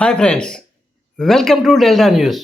Hi friends welcome to Delta news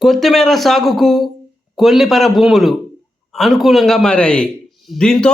కొత్తిమీర సాగుకు కొల్లిపర భూములు అనుకూలంగా మారాయి. దీంతో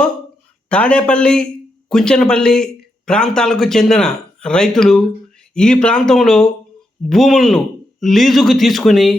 తాడేపల్లి కుంచనపల్లి ప్రాంతాలకు చెందిన రైతులు ఈ ప్రాంతంలో భూములను లీజుకు తీసుకుని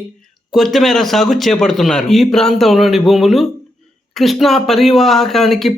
కొత్తిమీర సాగు చేపడుతున్నారు. ఈ ప్రాంతంలోని భూములు కృష్ణా పరివాహకానికి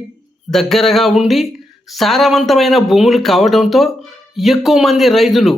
దగ్గరగా ఉండి సారవంతమైన భూములు కావడంతో ఎక్కువ మంది రైతులు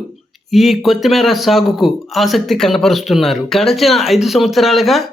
ఈ కొత్తిమీర సాగుకు ఆసక్తి కనపరుస్తున్నారు. గడిచిన ఐదు సంవత్సరాలుగా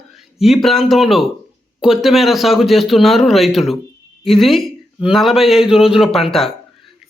ఈ ప్రాంతంలో కొత్తిమీర సాగు చేస్తున్నారు రైతులు. ఇది నలభై ఐదు రోజుల పంట.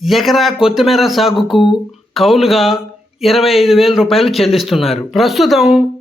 ఎకరా కొత్తిమీర సాగుకు కౌలుగా ఇరవై ఐదు వేల రూపాయలు చెల్లిస్తున్నారు. ప్రస్తుతం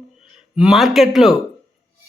మార్కెట్లో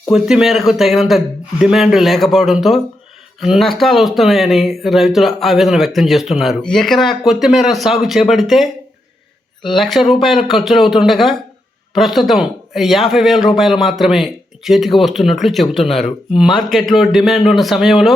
కొత్తిమీరకు తగినంత డిమాండ్ లేకపోవడంతో నష్టాలు వస్తున్నాయని రైతులు ఆవేదన వ్యక్తం చేస్తున్నారు. ఎకరా కొత్తిమీర సాగు చేపడితే లక్ష రూపాయలు ఖర్చులు అవుతుండగా ప్రస్తుతం యాభై వేల రూపాయలు మాత్రమే చేతికి వస్తున్నట్లు చెబుతున్నారు. మార్కెట్లో డిమాండ్ ఉన్న సమయంలో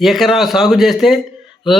ఎకరా సాగు చేస్తే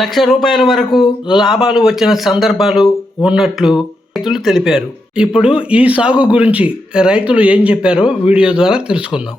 లక్ష రూపాయల వరకు లాభాలు వచ్చిన సందర్భాలు ఉన్నట్లు రైతులు తెలిపారు. ఇప్పుడు ఈ సాగు గురించి రైతులు ఏం చెప్పారో వీడియో ద్వారా తెలుసుకుందాం.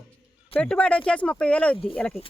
పెట్టుబడి వచ్చేసి ముప్పై వేలు అవుద్ది వీళ్ళకి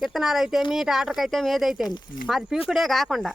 విత్తనాలు అయితే మీ టాటర్కి అయితే ఏదైతే మాది పీకుడే కాకుండా.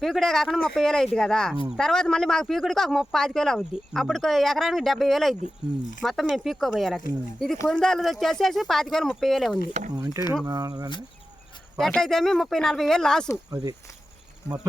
పీకుడే కాకుండా ముప్పై వేలు అయింది కదా. తర్వాత మళ్ళీ మాకు పీకుడికి ఒక ముప్పై ఐదు వేలు అవుద్ది. అప్పుడు ఎకరానికి డెబ్బై వేలు అయింది మొత్తం మేము పీక్కోబోయేలకి ఇది కొనుగోలు వచ్చేసేసి పాతిక వేలు ముప్పై వేలే ఉంది. అంటే ఎట్లయితే ముప్పై నలభై వేలు లాసు. అది.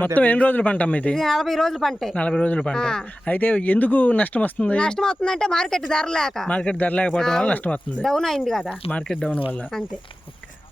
మొత్తం ఎన్ని రోజుల పంట ఇది? నలభై రోజులు పంటే. నలభై రోజుల పంట. అయితే ఎందుకు నష్టం వస్తుంది? నష్టం అవుతుందంటే మార్కెట్ ధర లేక. మార్కెట్ ధర లేకపోవడం వల్ల నష్టం వస్తుంది. డౌన్ అయింది కదా. మార్కెట్ డౌన్ వల్ల. అంతే.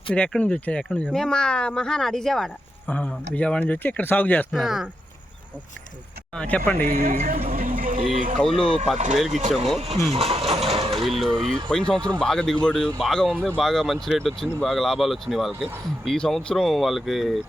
మీరు ఎక్కడి నుంచి వచ్చారు? ఎక్కడి నుంచి మేము మా మహానాడు విజయవాడ. విజయవాడ నుంచి వచ్చి ఇక్కడ సాగు. చేస్తున్నారు. ఆ, చెప్పండి. ఈ కౌలు పాతిక వేలకి ఇచ్చాము. వీళ్ళు ఈ పోయిన సంవత్సరం బాగా దిగుబడి బాగా ఉంది బాగా మంచి రేట్ వచ్చింది బాగా లాభాలు వచ్చినాయి వాళ్ళకి. ఈ సంవత్సరం వాళ్ళకి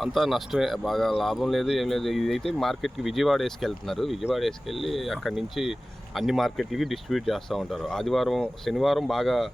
అంతా నష్టమే బాగా లాభం లేదు ఏం లేదు. ఇదైతే మార్కెట్కి విజయవాడ వేసుకెళ్తున్నారు. విజయవాడ వేసుకెళ్ళి అక్కడి నుంచి అన్ని మార్కెట్లకి డిస్ట్రిబ్యూట్ చేస్తూ ఉంటారు. ఆదివారం శనివారం బాగా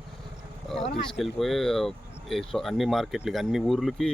తీసుకెళ్ళిపోయి అన్ని మార్కెట్లకి అన్ని ఊర్లకి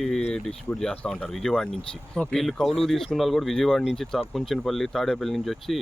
డిస్ట్రిబ్యూట్ చేస్తూ ఉంటారు విజయవాడ నుంచి. వీళ్ళు కౌలుకు తీసుకున్న వాళ్ళు కూడా విజయవాడ నుంచి కుంచెనపల్లి తాడేపల్లి నుంచి వచ్చి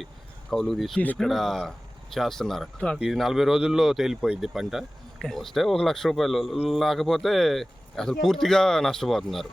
కౌలుకు తీసుకుని ఇక్కడ చేస్తున్నారు. ఇది నలభై రోజుల్లో తేలిపోయింది పంట. వస్తే ఒక లక్ష రూపాయలు లేకపోతే అసలు పూర్తిగా నష్టపోతున్నారు.